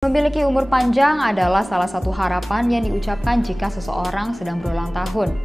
Memiliki umur panjang adalah salah satu harapan yang diucapkan jika seseorang sedang berulang tahun.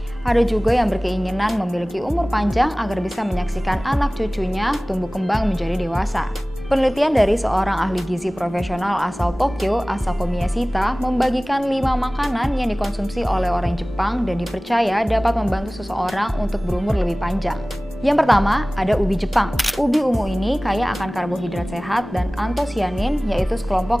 Ada juga yang berkeinginan memiliki umur panjang agar bisa menyaksikan anak cucunya tumbuh kembang menjadi dewasa. Penelitian dari seorang ahli gizi profesional asal Tokyo, Asako Miyashita, membagikan lima makanan yang dikonsumsi oleh orang Jepang dan dipercaya dapat membantu seseorang untuk berumur lebih panjang. Yang pertama, ada ubi Jepang. Ubi ungu ini kaya akan karbohidrat sehat dan antosianin, yaitu sekelompok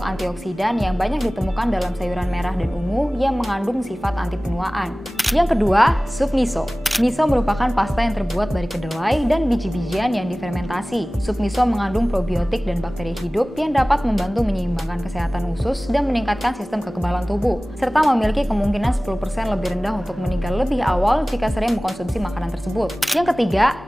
antioksidan yang banyak ditemukan dalam sayuran merah dan ungu yang mengandung sifat anti penuaan. Yang kedua, sup miso. Miso merupakan pasta yang terbuat dari kedelai dan biji-bijian yang difermentasi. Sup miso mengandung probiotik dan bakteri hidup yang dapat membantu menyeimbangkan kesehatan usus dan meningkatkan sistem kekebalan tubuh, serta memiliki kemungkinan 10% lebih rendah untuk meninggal lebih awal jika sering mengkonsumsi makanan tersebut. Yang ketiga,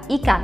ikan.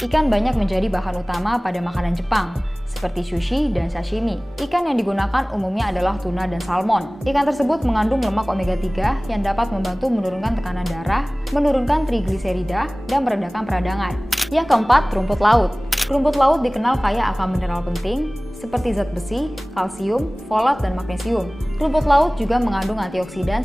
Ikan banyak menjadi bahan utama pada makanan Jepang, seperti sushi dan sashimi. Ikan yang digunakan umumnya adalah tuna dan salmon. Ikan tersebut mengandung lemak omega 3 yang dapat membantu menurunkan tekanan darah, menurunkan trigliserida, dan meredakan peradangan. Yang keempat, rumput laut. Rumput laut dikenal kaya akan mineral penting seperti zat besi, kalsium, folat, dan magnesium. Rumput laut juga mengandung antioksidan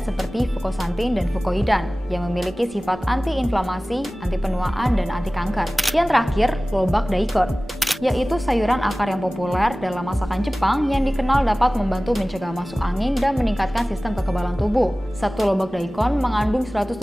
seperti fukosantin dan fukoidan yang memiliki sifat anti-inflamasi, anti penuaan, dan anti kanker. Yang terakhir, lobak daikon yaitu sayuran akar yang populer dalam masakan Jepang yang dikenal dapat membantu mencegah masuk angin dan meningkatkan sistem kekebalan tubuh. Satu lobak daikon mengandung 124%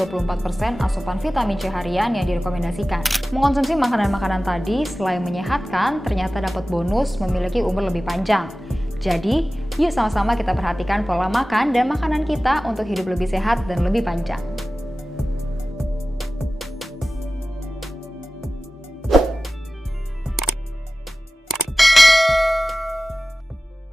asupan vitamin C harian yang direkomendasikan. Mengonsumsi makanan-makanan tadi selain menyehatkan, ternyata dapat bonus memiliki umur lebih panjang. Jadi, yuk sama-sama kita perhatikan pola makan dan makanan kita untuk hidup lebih sehat dan lebih panjang.